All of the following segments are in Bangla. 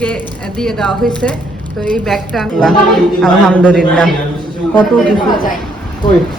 কে দিয়ে দেওয়া হয়েছে তো এই ব্যাগটা আলহামদুলিল্লাহ। কত কিছু?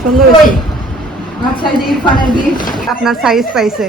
সুন্দর আপনার সাইজ পাইছে।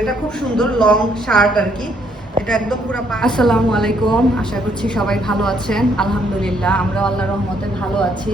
এটা খুব সুন্দর লং শার্ট আর কি। এটা একদম পুরো আসসালামু আলাইকুম। আশা করছি সবাই ভালো আছেন। আলহামদুলিল্লাহ আমরা আল্লাহ রহমতে ভালো আছি।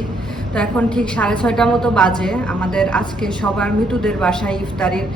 তো এখন ঠিক সাড়ে ছয়টা মতো বাজে। আমাদের আজকে সবার মৃতদের বাসায় ইফতারির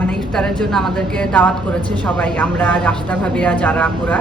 মানে ইফতারের জন্য আমাদেরকে দাওয়াত করেছে সবাই, আমরা, জাসিদা ভাবিরা, যারা, আপুরা।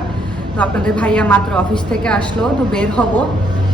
তো আপনাদের ভাইয়া মাত্র অফিস থেকে আসলো, তো বের হব।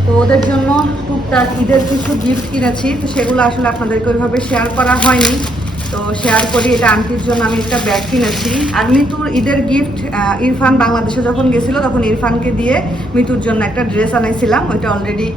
তো ওদের জন্য টুকটাক ঈদের কিছু গিফট কিনেছি, তো সেগুলো আসলে আপনাদেরকে ওইভাবে শেয়ার করা হয়নি। তো শেয়ার করি, এটা আন্টির জন্য আমি একটা ব্যাগ কিনেছি। আর মিতুর ঈদের গিফট ইরফান বাংলাদেশে যখন গেছিল, তখন ইরফানকে দিয়ে মিতুর জন্য একটা ড্রেস আনাইছিলাম। ওইটা অলরেডি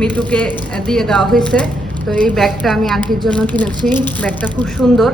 মিতুকে দিয়ে দেওয়া হয়েছে। তো এই ব্যাগটা আমি আন্টির জন্য কিনেছি। ব্যাগটা খুব সুন্দর।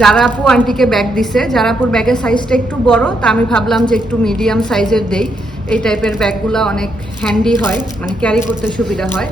যারা আপু আন্টিকে ব্যাগ দিছে, যারা আপুর ব্যাগের সাইজটা একটু বড়, তা আমি ভাবলাম যে একটু মিডিয়াম সাইজের দেই। এই টাইপের ব্যাগগুলো অনেক হ্যান্ডি হয় মানে ক্যারি করতে সুবিধা হয়।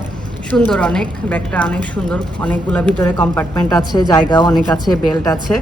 সুন্দর অনেক ব্যাগটা অনেক সুন্দর। অনেকগুলো ভিতরে কম্পার্টমেন্ট আছে, জায়গাও অনেক আছে বেল্ট আছে।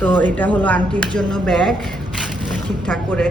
তো এটা হলো আন্টির জন্য ব্যাগ ঠিকঠাক করে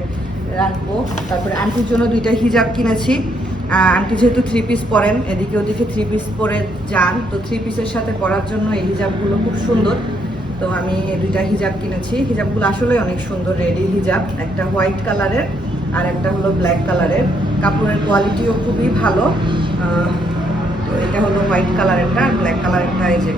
রাখব। তারপরে আন্টির জন্য দুইটা হিজাব কিনেছি। আন্টি যেহেতু থ্রি পিস পরেন, এদিকে ওদিকে থ্রি পিস পরে যান। তো থ্রি পিসের সাথে পরার জন্য এই হিজাবগুলো খুব সুন্দর। তো আমি দুইটা হিজাব কিনেছি। হিজাবগুলো আসলে অনেক সুন্দর রেডি হিজাব। একটা হোয়াইট কালারের আর একটা হলো ব্ল্যাক কালারের। কাপড়ের কোয়ালিটিও খুবই ভালো। তো এটা হলো হোয়াইট কালারেরটা আর ব্ল্যাক কালারেরটা এই যে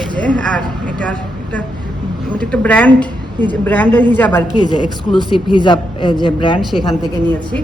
এই যে। আর এটার একটা এটা একটা ব্র্যান্ড ব্র্যান্ডের হিজাব আর কি যে এক্সক্লুসিভ হিজাব যে ব্র্যান্ড সেখান থেকে নিয়েছি।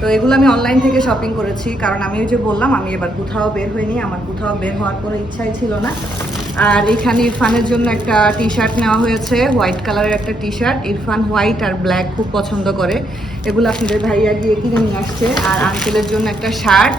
তো এগুলো আমি অনলাইন থেকে শপিং করেছি। কারণ আমি ওই যে বললাম, আমি এবার কোথাও বের হইনি। আমার কোথাও বের হওয়ার কোনো ইচ্ছাই ছিল না। আর এখানে ইরফানের জন্য একটা টি শার্ট নেওয়া হয়েছে হোয়াইট কালারের একটা টি শার্ট ইরফান হোয়াইট আর ব্ল্যাক খুব পছন্দ করে। এগুলো আপনাদের ভাইয়া গিয়ে কিনে নিয়ে আসছে। আর আঙ্কেলের জন্য একটা শার্ট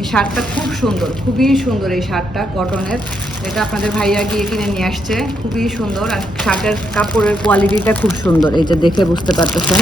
এই শার্টটা খুব সুন্দর, খুবই সুন্দর এই শার্টটা কটনের এটা আপনাদের ভাইয়া গিয়ে কিনে নিয়ে আসছে। খুবই সুন্দর। আর শার্টের কাপড়ের কোয়ালিটিটা খুব সুন্দর। এই যে দেখে বুঝতে পারতেছেন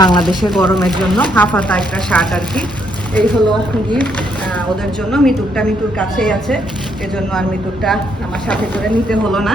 বাংলাদেশের গরমের জন্য হাফাতা একটা শার্ট আর কি। এই হলো গিফট ওদের জন্য মিতুরটা মিতুর কাছেই আছে এজন্য আর মিতুরটা আমার সাথে করে নিতে হলো না।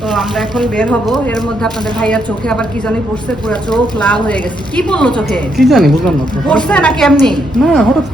তো আমরা এখন বের হব এর মধ্যে আপনাদের ভাইয়ার চোখে আবার কি জানি পড়ছে পুরো চোখ লাল হয়ে গেছে। কি বলল চোখে? কি জানি বুঝলাম না। তো পড়ছে নাকি এমনি? না হঠাৎ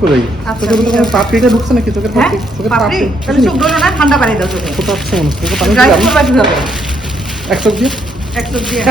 আচ্ছা, চোখের ঠিক ভিতরে আছে। পাপড়িটা ঢুকছে নাকি? চোখের হ্যাঁ পাপড়ি চোখের পাপড়ি? তাহলে চোখ ধরো না ঠান্ডা পানি দাও চোখে। কোথাচ্ছে মনে হচ্ছে চোখে পানি দিলাম করবা কীভাবে এক চোখ দিয়ে এক চোখ দিয়ে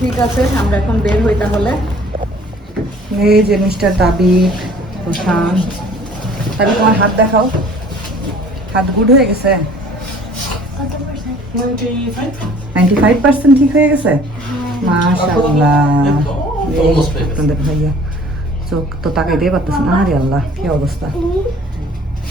ঠিক আছে আমরা এখন বের হই তাহলে। এই যে মিস্টার দাবি প্রশান তাহলে তোমার হাত দেখাও। হাত গুড হয়ে গেছে? নাইনটি ফাইভ পার্সেন্ট ঠিক হয়ে গেছে? মাশাআল্লাহ। এই আপনাদের ভাইয়া চোখ তো তাকাই দিয়ে পারতেছে না। আরে আল্লাহ কি অবস্থা?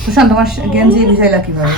প্রশান্ত তোমার গেঞ্জি ভিজাইলা কীভাবে?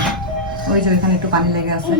ওই যে ওইখানে একটু পানি লেগে আছে।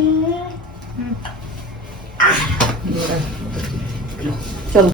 চল।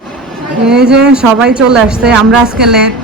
এই যে সবাই চলে আসছে, আমরা আজকে লেট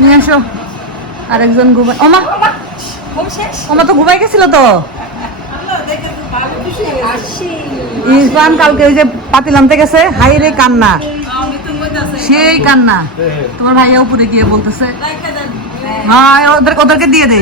নিয়ে আসো। আরেকজন ঘুমাই ওমা! ওমা তো ঘুমাই গেছিল তো। ইরফান কালকে ওই যে পাতিলামতে গেছে। হাই রে কান্না। সেই কান্না। তোমার ভাইয়া উপরে গিয়ে বলতেছে। হ্যাঁ ওদের ওদেরকে দিয়ে দে।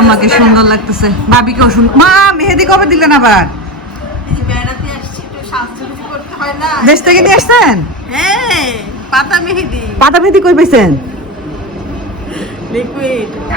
আমাকে সুন্দর লাগতেছে। ভাবিকেও সুন্দর মা, মেহেদি কবে দিলেন আবার? দেশ থেকে নিয়ে আসছেন? হ্যাঁ পাতা মেহেদি। পাতা মেহেদি কই পাইছেন?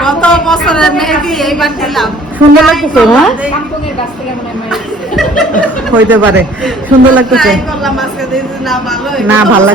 কত বছরের মেহেদি এইবার দিলাম। সুন্দর লাগতেছে না? হইতে পারে। সুন্দর লাগতেছে। না ভালো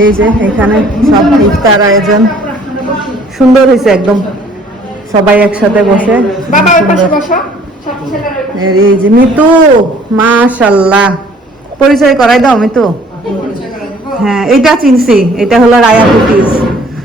এই যে এখানে সব ইফতার আয়োজন। সুন্দর হয়েছে একদম। সবাই একসাথে বসে। এই যে মিতু মাশাল্লাহ। পরিচয় করাই দাও আমি তো হ্যাঁ এটা চিনছি এটা হলো রায়া কুকিজ।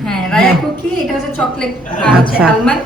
হ্যাঁ রায়া কুকি এটা হচ্ছে চকলেট আচ্ছা। আচ্ছা। আলমন্ড।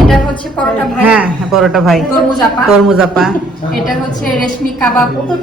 এটা হচ্ছে পরোটা ভাই। হ্যাঁ হ্যাঁ, বড়টা ভাই। তরমুজ আপা। তরমুজ আপা। এটা হচ্ছে রেশমি কাবাব। এটা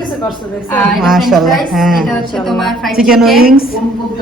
ফ্রেঞ্চ মাশাআল্লাহ, হ্যাঁ। এটা হচ্ছে তোমার ফ্রাইড চিকেন উইংস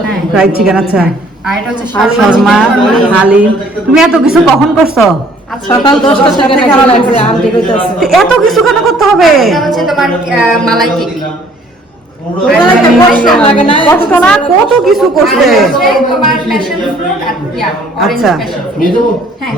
হ্যাঁ। ফ্রাইড চিকেন আচ্ছা। আর এটা হচ্ছে শর্মা হালিম তুমি এত কিছু কখন করছ? সকাল দশটার থেকে খাওয়া লাগছে আন্টি কইতাছে। এত কিছু কেন করতে হবে? এটা হচ্ছে তোমার মালাই কেক। কষ্ট না? কত কিছু orange আচ্ছা। হ্যাঁ।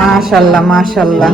মাশাল্লাহ মাশাল্লাহ।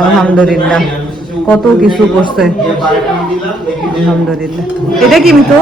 আলহামদুলিল্লাহ। কত কিছু করছে। আলহামদুলিল্লাহ। এটা কি মিতু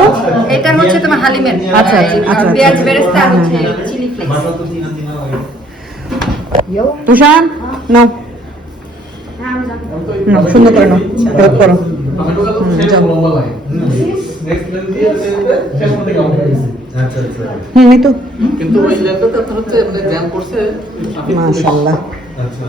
এটা হচ্ছে তোমার হালিমের। আচ্ছা, আচ্ছা, আচ্ছা, পেঁয়াজ আচ্ছা। বেরেস্তা হ্যাঁ, হচ্ছে হ্যাঁ। Chilli flakes. তুষান নাও। সুন্দর করে নাও। হেল্প করো। আচ্ছা আচ্ছা। হুম কিন্তু ওই ল্যাপটপটা আপনার হচ্ছে মানে জ্যাম করছে। মাশাল্লাহ। আচ্ছা।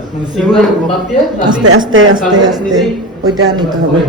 আস্তে আস্তে আস্তে আস্তে। ওইটা নিতে হবে।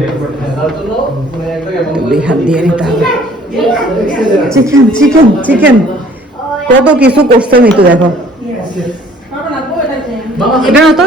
দুই হাত দিয়ে নিতে হবে। Chicken chicken chicken. কত কিছু করছে মিতু দেখো। এটা না তো?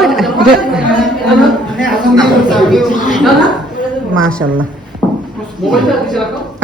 মাশাল্লাহ নিচে রাখো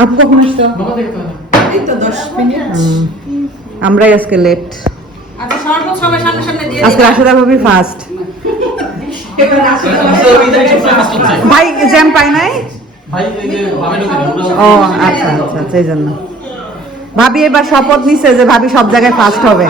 আপু কখন আসছো? মিনিট। হুম। আমরাই আজকে লেট আচ্ছা আজকে রাশেদা ভাবি ফার্স্ট ভাই জ্যাম পাই নাই? ও আচ্ছা আচ্ছা আচ্ছা এই জন্য। ভাবি এবার শপথ নিছে যে ভাবি সব জায়গায় ফার্স্ট হবে।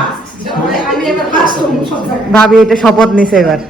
ভাবি এটা শপথ নিছে এবার।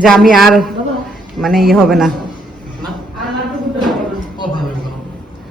যে আমি আর মানে ইয়ে হবে না।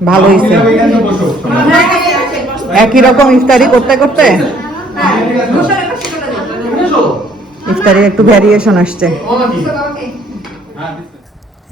ভালো হয়েছে। একই রকম ইফতারি করতে করতে? ইফতারি একটু ভ্যারিয়েশন আসছে।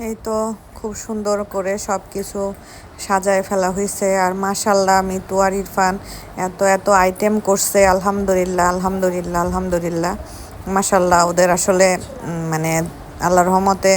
এই তো খুব সুন্দর করে সব কিছু সাজায় ফেলা হয়েছে। আর মাশাল্লাহ মিতু আর ইরফান এত এত আইটেম করছে আলহামদুলিল্লাহ আলহামদুলিল্লাহ আলহামদুলিল্লাহ। মাশাল্লাহ ওদের আসলে মানে আল্লাহর রহমতে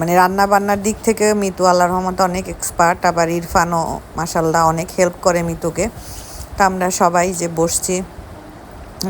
মানে রান্না বান্নার দিক থেকে মিতু আল্লাহর রহমতে অনেক এক্সপার্ট আবার ইরফানও মাশাল্লাহ অনেক হেল্প করে মিতুকে। তা আমরা সবাই যে বসছি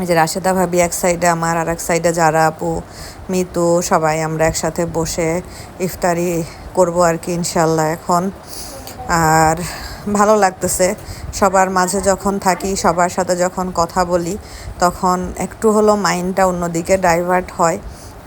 যে রাশেদা ভাবি এক সাইডে আমার আর এক সাইডে যারা, আপু, মিতু, সবাই আমরা একসাথে বসে ইফতারি করব আর কি ইনশাল্লাহ এখন। আর ভালো লাগতেছে, সবার মাঝে যখন থাকি, সবার সাথে যখন কথা বলি, তখন একটু হলো মাইন্ডটা অন্যদিকে ডাইভার্ট হয়।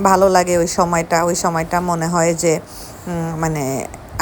ভালো লাগে ওই সময়টা ওই সময়টা মনে হয় যে মানে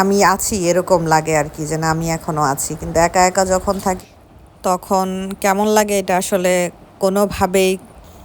আমি আছি এরকম লাগে আর কি, যে না আমি এখনও আছি। কিন্তু একা একা যখন থাকি, তখন কেমন লাগে এটা আসলে কোনোভাবেই,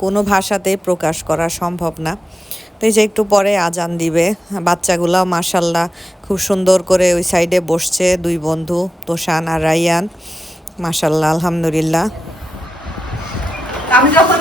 কোনো ভাষাতেই প্রকাশ করা সম্ভব না। তো এই যে একটু পরে আজান দিবে, বাচ্চাগুলাও মাসাল্লাহ খুব সুন্দর করে ওই সাইডে বসছে, দুই বন্ধু, তোষান আর রাইয়ান। মাসাল্লাহ আলহামদুলিল্লাহ। আমি যখন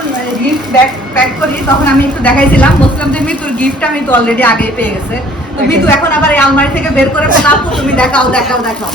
ব্যাগ প্যাক করি তখন আমি একটু দেখাইছিলাম। বলছিলাম যে মিতুর গিফট আমি তো অলরেডি আগে পেয়ে গেছে। তো মিতু এখন আবার এই আলমারি থেকে বের করে বলে তুমি দেখাও দেখাও দেখাও।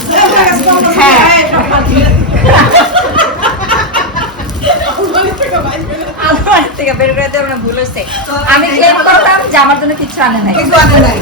হ্যাঁ। আলমারি থেকে বের করে দিয়ে আমার ভুল হয়েছে। আমি ক্লেম করলাম যে আমার জন্য কিছু আনে নাই। কিছু আনে নাই।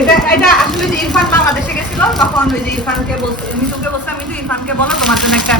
এটা এটা আসলে যে ইরফান বাংলাদেশে গেছিল তখন ওই যে ইরফানকে বলছে মিতুকে বলছিলাম মিতু ইরফানকে বলো তোমার জন্য একটা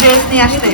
ড্রেস নিয়ে আসতে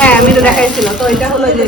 হ্যাঁ মিতু দেখাইছিল তো এটা হলো যে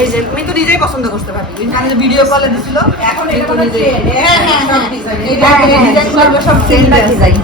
এই যে মিতু নিজেই পছন্দ করতে পারবি আমি যে ভিডিও কলে দিছিল এখন এটা হলো যে হ্যাঁ হ্যাঁ হ্যাঁ এটা হ্যাঁ, হ্যাঁ, ডিজাইন করবে সব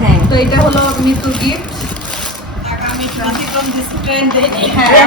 হ্যাঁ। তো এটা হলো মিতুর গিফট হ্যাঁ?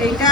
এইটা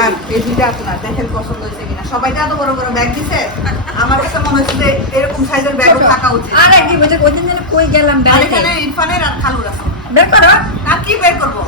আর এই দুইটা আপনার দেখেন পছন্দ হয়েছে কিনা। সবাই তো এত বড় বড় ব্যাগ দিছে? আমার কাছে মনে হচ্ছে যে এরকম সাইজের ব্যাগও থাকা উচিত। আর একদিন বলছে যেন কই গেলাম বেড়াতে এখানে ইরফানের আর খালুর আছে। বের করো। আর কি বের করব?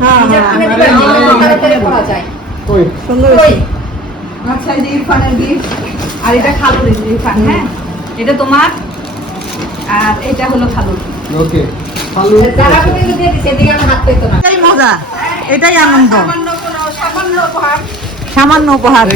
হ্যাঁ, নিজের ফোনে দিলে তাড়াতাড়ি করা যায়। ওই সুন্দর কই? এই যে ইরফানের গিফট আর এটা খালুর ইরফান হ্যাঁ? এটা তোমার আর এটা হলো খালুর। ওকে এটাই মজা এটাই আনন্দ। সামান্য উপহার।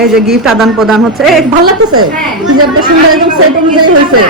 এই যে গিফট আদান প্রদান হচ্ছে। এই ভালো লাগতেছে? হ্যাঁ। হিজাবটা সুন্দর একদম সেট অনুযায়ী হয়েছে।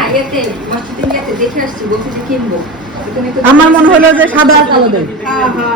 আমার মনে হলো যে সাদা আর কালো দেয় হ্যাঁ হ্যাঁ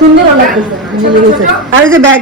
সুন্দর লাগতেছে। আর এই যে ব্যাগ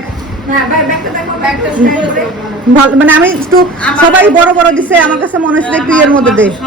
হ্যাঁ ভালো মানে আমি একটু সবাই বড় বড় দিছে আমার কাছে মনে হচ্ছে একটু এর মধ্যে পড়ছে।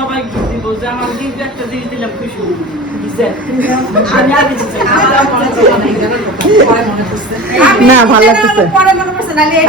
না ভালো লাগতেছে।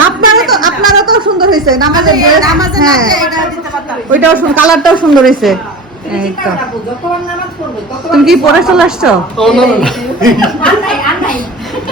আপনারা তো আপনারা তো সুন্দর হয়েছে নামাজের হ্যাঁ। ওইটাও কালারটাও সুন্দর হয়েছে। তুমি কি পরে চলে আসছো?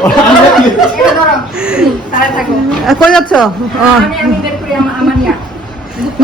কই যাচ্ছ।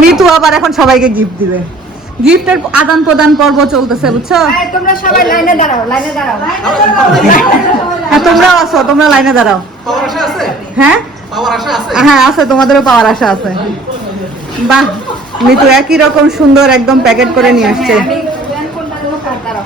মিতু আবার এখন সবাইকে গিফট দিবে। গিফটের আদান প্রদান পর্ব চলতেছে, বুঝছ? তোমরা সবাই লাইনে দাঁড়াও লাইনে দাঁড়াও হ্যাঁ তোমরাও আছো, তোমরা লাইনে দাঁড়াও। হ্যাঁ? হ্যাঁ আছে, তোমাদেরও পাওয়ার আশা আছে। বাহ, মিতু একই রকম সুন্দর একদম প্যাকেট করে নিয়ে আসছে হ্যাঁ, আমি প্ল্যান কোনটা দেবো, কার দাঁড়াও।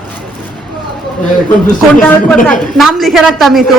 কোনটা নাম লিখে রাখতাম এটা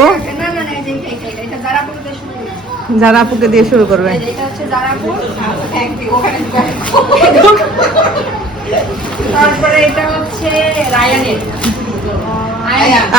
জারাপুর দিয়ে শুরু যারা আপুকে দিয়ে শুরু করবে।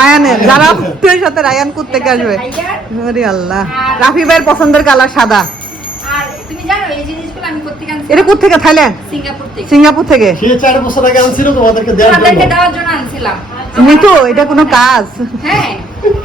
আয়ানের সাথে রায়ান আসবে। আরে আল্লাহ। রাফি ভাইয়ের পছন্দের কালার সাদা। আর তুমি জানো এই জিনিসগুলো আমি কোথেকে আনছি এটা থাইল্যান্ড? সিঙ্গাপুর থেকে। সিঙ্গাপুর থেকে। চার বছর আগে আনছিল তোমাদেরকে দেওয়ার তাদেরকে জন্য। দেওয়ার জন্য আনছিলাম। মিতু এটা কোনো কাজ। হ্যাঁ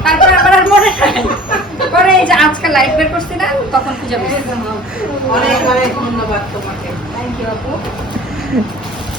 তারপর আবার আর মনে পরে এই যে আজকে লাইভ বের করছি না তখন খুঁজে পেয়েছি অনেক অনেক ধন্যবাদ তোমাকে। থ্যাংক ইউ আপু।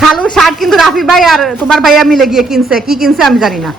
খালু শার্ট কিন্তু রাফি ভাই আর তোমার ভাইয়া মিলে গিয়ে কিনছে। কি কিনছে আমি জানি না।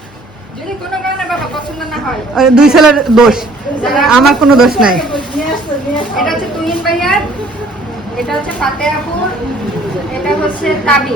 যদি কোনো কারণে বাবা পছন্দ না হয়। ওই দুই ছেলের দোষ। আমার কোনো দোষ নাই। এটা হচ্ছে তুহিন ভাইয়ার এটা হচ্ছে ফাতে আপুর এটা হচ্ছে তাবি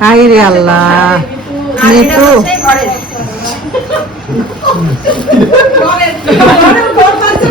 হাই রে আল্লাহ। মিতু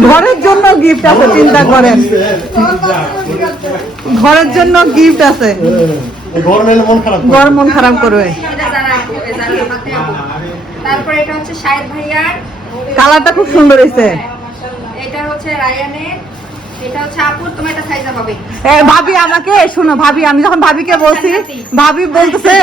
ঘরের জন্য গিফট আছে চিন্তা করেন। ঘরের জন্য গিফট আছে। ঘর মন খারাপ করবে। তারপরে এটা হচ্ছে শাহেদ ভাইয়ার কালারটা খুব সুন্দর হয়েছে। এটা হচ্ছে রায়ানের এটা হচ্ছে আপুর তোমার এটা সাইজে হবে। এ, ভাবি আমাকে শোনো ভাবি আমি যখন ভাবিকে বলছি ভাবি বলতেছে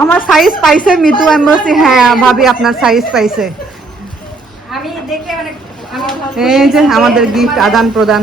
আমার সাইজ পাইছে মিতু আমি বলছি হ্যাঁ ভাবি আপনার সাইজ পাইছে। আমি দেখে মানে আমি এই যে আমাদের গিফট আদান প্রদান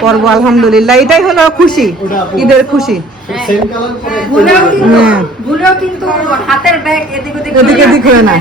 পর্ব আলহামদুলিল্লাহ। এটাই হলো খুশি ঈদের খুশি। ভুলেও কিন্তু হ্যাঁ। কিন্তু হাতের ব্যাগ এদিক ওদিক না।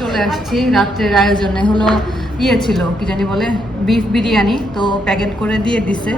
চলে আসছি রাত্রের আয়োজনে। হলো ইয়ে ছিল কি জানি বলে বিফ বিরিয়ানি তো প্যাকেট করে দিয়ে দিছে।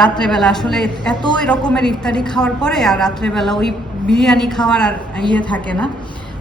রাত্রেবেলা আসলে এত রকমের ইফতারি খাওয়ার পরে আর রাত্রেবেলা ওই বিরিয়ানি খাওয়ার আর ইয়ে থাকে না।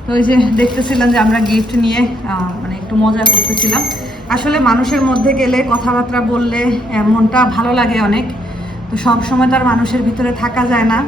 তো ওই যে দেখতেছিলাম যে আমরা গিফট নিয়ে মানে একটু মজা করতেছিলাম। আসলে মানুষের মধ্যে গেলে কথাবার্তা বললে মনটা ভালো লাগে অনেক। তো সব সময় তার মানুষের ভিতরে থাকা যায় না।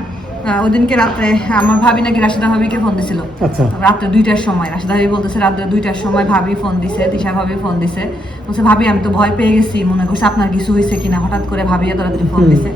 ওদিনকে রাত্রে আমার ভাবি নাকি রাশিদা ভাবিকে ফোন দিছিল। আচ্ছা। রাত্রে দুইটার সময় রাশিদা ভাবি বলতেছে রাত্রে দুইটার সময় ভাবি ফোন দিছে তিশা ভাবি ফোন দিছে। বলছে ভাবি আমি তো ভয় পেয়ে গেছি মনে করছে আপনার কিছু হয়েছে কিনা? হঠাৎ করে ভাবি এত রাত্রে ফোন দিছে।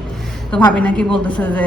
তো ভাবি নাকি বলতেছে যে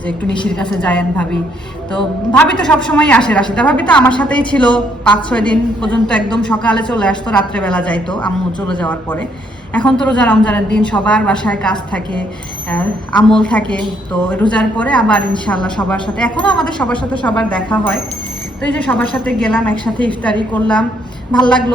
যে একটু নিশির কাছে যায়েন ভাবি। তো ভাবি তো সবসময় আসে রাশিদা ভাবি তো আমার সাথেই ছিল। পাঁচ ছয় দিন পর্যন্ত একদম সকালে চলে আসতো রাত্রেবেলা যাইতো আম্মু চলে যাওয়ার পরে। এখন তো রোজা রমজানের দিন সবার বাসায় কাজ থাকে আমল থাকে তো রোজার পরে আবার ইনশাল্লাহ সবার সাথে এখনও আমাদের সবার সাথে সবার দেখা হয়। তো এই যে সবার সাথে গেলাম একসাথে ইফতারি করলাম ভালো লাগল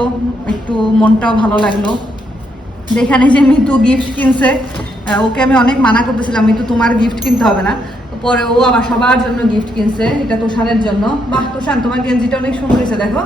একটু মনটাও ভালো লাগল। এখানে যে মিতু গিফট কিনছে ওকে আমি অনেক মানা করতেছিলাম মিতু তোমার গিফট কিনতে হবে না। পরে ও আবার সবার জন্য গিফট কিনছে এটা তোষানের জন্য। বাহ তোষান তোমার গেঞ্জিটা অনেক সুন্দর হয়েছে দেখো।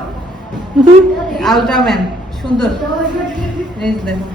আলট্রাম্যান সুন্দর। দেখো।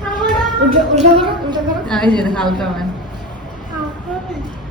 আহ, এই যে দেখো আলট্রাম্যান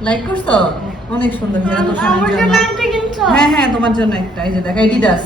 লাইক করছ? অনেক সুন্দর এটা তোষানের জন্য। হ্যাঁ হ্যাঁ তোমার জন্য একটা এই যে দেখো এডিডাস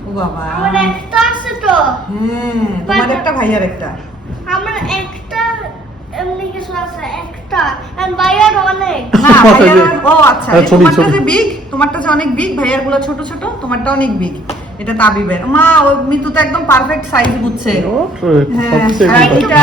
ও বাবা। আমার একটা আছে তো। হ্যাঁ তোমার একটা ভাইয়ার একটা। আমার একটা এমনি কিছু আছে একটা। And বাইরের অনেক। ও আচ্ছা আর এই ছবি, তোমারটা যে বিগ তোমারটা যে অনেক বিগ ভাইয়ারগুলো ছোট ছোট তোমারটা অনেক বিগ এটা তাবিবের। মা ও মিতু তো একদম পারফেক্ট সাইজ বুঝছে। হ্যাঁ, এটা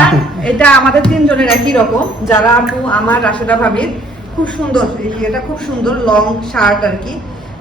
এটা আমাদের তিনজনের একই রকম। যারা আপু আমার রাশেদা ভাবির খুব সুন্দর এই এটা খুব সুন্দর লং শার্ট আর কি।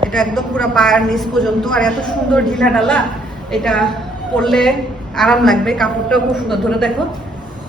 এটা একদম পুরো পায়ের নিচ পর্যন্ত আর এত সুন্দর ঢিলা ঢালা। এটা পরলে আরাম লাগবে কাপড়টাও খুব সুন্দর। ধরে দেখো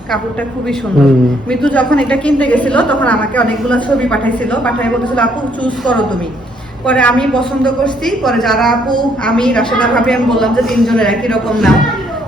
কাপড়টা খুবই সুন্দর। মিতু যখন এটা কিনতে গেছিল তখন আমাকে অনেকগুলো ছবি পাঠাইছিল। পাঠাই বলতেছিল আপু চুজ করো তুমি। পরে আমি পছন্দ করছি পরে যারা আপু আমি রাশেদা ভাবি আমি বললাম যে তিনজনের একই রকম নাও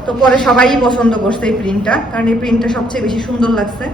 তো পরে সবাই পছন্দ করছে এই প্রিন্টটা কারণ এই প্রিন্টটা সবচেয়ে বেশি সুন্দর লাগছে।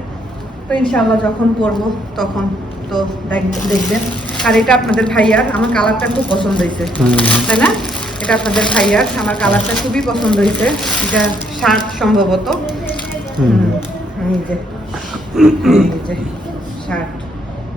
তো ইনশাআল্লাহ যখন পরবো তখন তো দেখ- দেখবেন। আর এটা আপনাদের ভাইয়ার আমার কালারটা খুব পছন্দ হয়েছে। তাই না? এটা আপনাদের ভাইয়ার আমার কালারটা খুবই পছন্দ হয়েছে। এটা শার্ট সম্ভবত। শার্ট।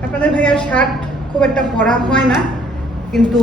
আপনাদের ভাইয়ার শার্ট খুব একটা পরা হয় না। কিন্তু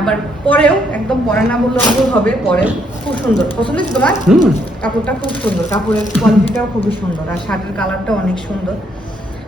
আবার পরেও একদম পরে না বললেও ভুল হবে পরেও। খুব সুন্দর। পছন্দ তোমার? কাপড়টা খুব সুন্দর। কাপড়ের কোয়ালিটিটাও খুবই সুন্দর আর শার্টের কালারটা অনেক সুন্দর।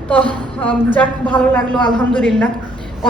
তো যাক ভালো লাগল আলহামদুলিল্লাহ।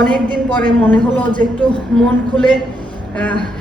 অনেক দিন পরে মনে হলো যে একটু মন খুলে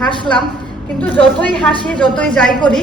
হাসলাম। কিন্তু যতই হাসি যতই যাই করি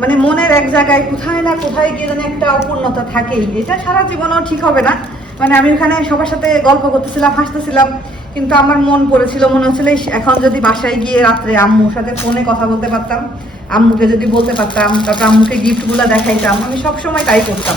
মানে মনের এক জায়গায় কোথায় না কোথায় গিয়ে যেন একটা অপূর্ণতা থাকেই। এটা সারা জীবনও ঠিক হবে না। মানে আমি ওখানে সবার সাথে গল্প করতেছিলাম, হাসতেছিলাম, কিন্তু আমার মন পড়েছিল, মনে হচ্ছিল এখন যদি বাসায় গিয়ে রাত্রে আম্মুর সাথে ফোনে কথা বলতে পারতাম, আম্মুকে যদি বলতে পারতাম, তারপর আম্মুকে গিফটগুলো দেখাইতাম, আমি সব সময় তাই করতাম।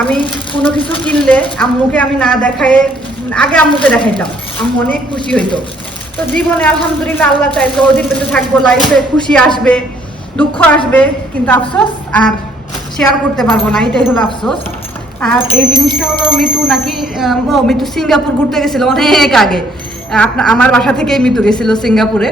আমি কোনো কিছু কিনলে আম্মুকে আমি না দেখায় আগে আম্মুকে দেখাইতাম, আম্মু অনেক খুশি হইতো। তো জীবনে আলহামদুলিল্লাহ আল্লাহ চাইতো ওদিন বেঁচে থাকব লাইফে খুশি আসবে, দুঃখ আসবে, কিন্তু আফসোস আর শেয়ার করতে পারব না, এটাই হলো আফসোস। আর এই জিনিসটা হলো মিতু নাকি ও মিতু সিঙ্গাপুর ঘুরতে গেছিল অনেক আগে। আপনার আমার বাসা থেকেই মিতু গেছিল সিঙ্গাপুরে।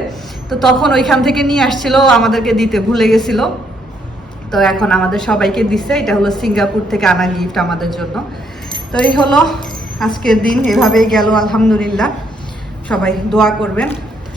তো তখন ওইখান থেকে নিয়ে আসছিল, আমাদেরকে দিতে ভুলে গেছিল। তো এখন আমাদের সবাইকে দিচ্ছে এটা হলো সিঙ্গাপুর থেকে আনা গিফট আমাদের জন্য। তো এই হলো আজকের দিন, এভাবেই গেল, আলহামদুলিল্লাহ। সবাই দোয়া করবেন,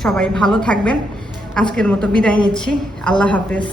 সবাই ভালো থাকবেন। আজকের মতো বিদায় নিচ্ছি, আল্লাহ হাফেজ।